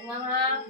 tenang lah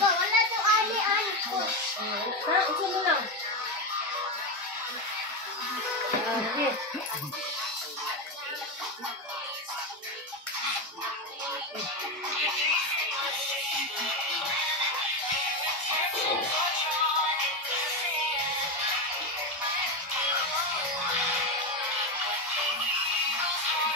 Pak, wala tu ani-ani ko. Ha, ito mo lang. Okay.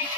Susunod.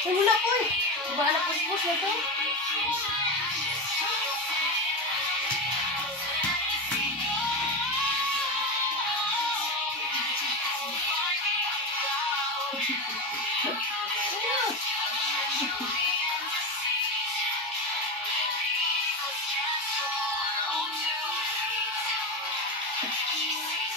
Ay, wala po eh. Diba anak puspos na to?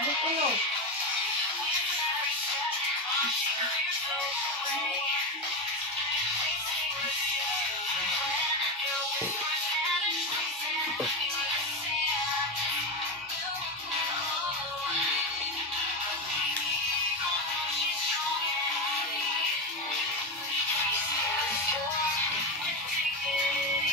맛있어요.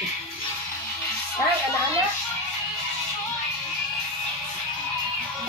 Ay, anak-anak.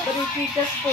Paripitas po.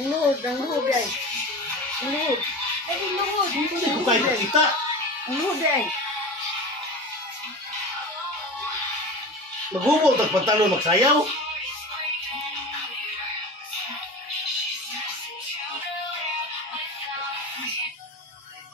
Luhod, ang luhod ay. Luhod. Ay, luhod. Hindi ko kayo nakita. Luhod ay. Maghubog tag pantalon magsayaw.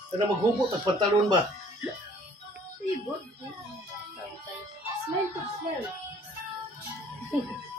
Kana maghubog tag pantalon ba? Ibot. Smell to smell.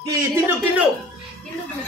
Di tindog tindog. Tindog na.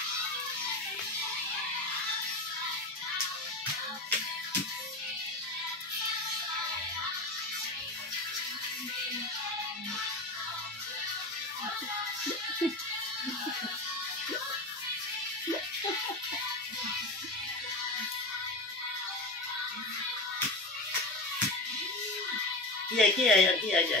Iya, iya, iya, iya, iya.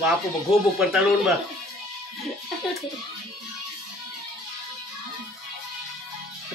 Wah, aku menghubung pantalon mbak.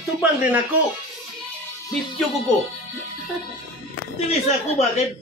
Tubang din ako. Video ko ko. Dili sa ako ba? Kaya